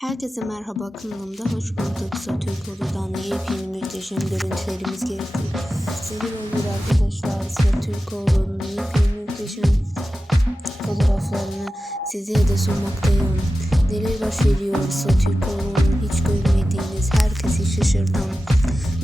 Herkese merhaba kanalımda hoş bulduk. Satürk Ulu'dan yepyeni muhteşem görüntülerimiz geldi. Sevgili arkadaşlar Satürk Ulu'nun yepyeni muhteşem fotoğraflarını sizlere de sunmaktayım. Neler baş veriyor Satürk Ulu'nun hiç görmediğiniz herkesi şaşırtan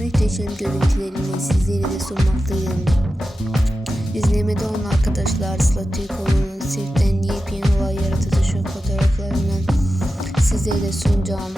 muhteşem görüntülerini sizlere de sunmaktayım. İzlemede olan arkadaşlar Sıla Türkoğlu'nun sirkten yepyeni olay yaratıcı şu fotoğraflarını sizlere sunacağım.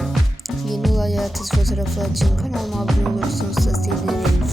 Yeni olay yaratıcı fotoğraflar için kanalıma abone olursanız da sevinirim.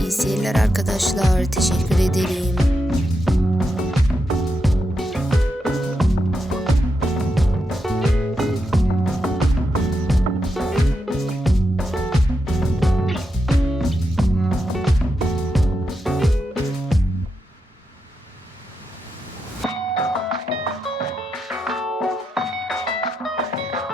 İyi seyirler arkadaşlar. Teşekkür ederim.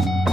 Bye.